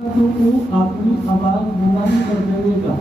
अपनी आवाज़ बुलंद कर देगा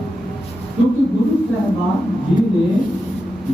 क्योंकि गुरु साहबान जी ने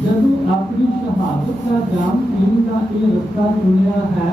जब अपनी शहादत का जाम पीने का यह रस्ता चुनिया है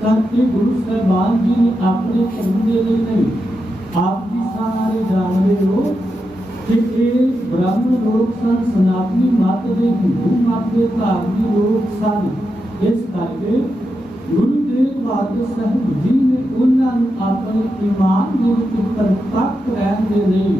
ताकि गुरु साहबान जी ने अपने समझे ले नहीं आप जी सारे जान रहे हो कि ये ब्राह्मण लोग सन, सनातनी मत के हिंदू मत के धार्मिक लोग सन। इस करके गुरु तेग बहादुर साहब जी ने उन ਆਪਣੇ ਈਮਾਨ ਦੇ ਵਿੱਚ ਪਰਪੱਕ ਰਹਿਣ ਦੇ ਲਈ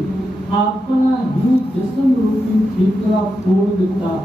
ਆਪਣਾ ਹੀ ਜਿਸਮ ਰੂਪੀ ਠੀਕਰਾ ਫੋੜ ਦਿੱਤਾ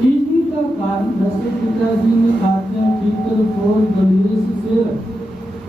ਇਹੀ ਦਾ ਕਾਰਨ ਦਸਵੇਂ ਪਿਤਾ ਜੀ ਨੇ ਆਖਿਆ ਠੀਕਰ ਫੋੜ ਗਲੀਸ ਸਿਰ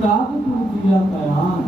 ਕਾਗਜ਼ ਨੂੰ ਕੀਆ ਪਿਆਨ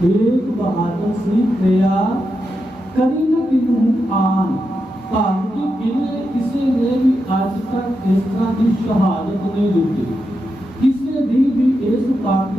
ਤੇਗ ਬਹਾਦਰ ਸੀ ਕਿਆ ਕਰੀ ਨਾ ਕਿਨੂੰ ਆਨ ਭਾਵ ਕਿ ਕਿਨੇ ਕਿਸੇ ਨੇ ਵੀ ਅੱਜ ਤੱਕ ਇਸ ਤਰ੍ਹਾਂ ਦੀ ਸ਼ਹਾਦਤ ਨਹੀਂ ਦਿੱਤੀ ਕਿਸੇ ਦੀ ਵੀ ਇਸ ਪਾਕ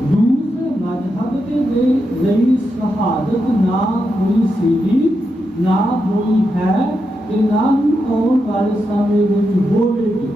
ਤੋਂ ਦੂਸਰੇ ਦੇ ਲਈ ਸ਼ਹਾਦਤ ਨਾ ਹੋਈ ਸੀ ਨਾ ਹੋਈ ਹੈ ਤੇ ਨਾ ਹੀ ਆਉਣ ਵਾਲੇ ਸਮੇਂ ਵਿੱਚ ਹੋਵੇਗੀ।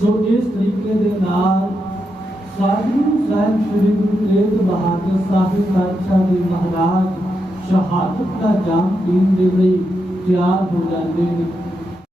ਸੋ ਇਸ ਤਰੀਕੇ ਦੇ ਨਾਲ ਸਾਧੂ ਸਾਹਿਬ ਸ੍ਰੀ ਗੁਰੂ ਤੇਗ ਬਹਾਦਰ ਸਾਹਿਬ ਪਾਤਸ਼ਾਹ ਦੇ ਮਹਾਰਾਜ ਸ਼ਹਾਦਤ ਦਾ ਜਾਮ ਪੀਣ ਦੇ ਲਈ ਤਿਆਰ ਹੋ ਜਾਂਦੇ ਨੇ।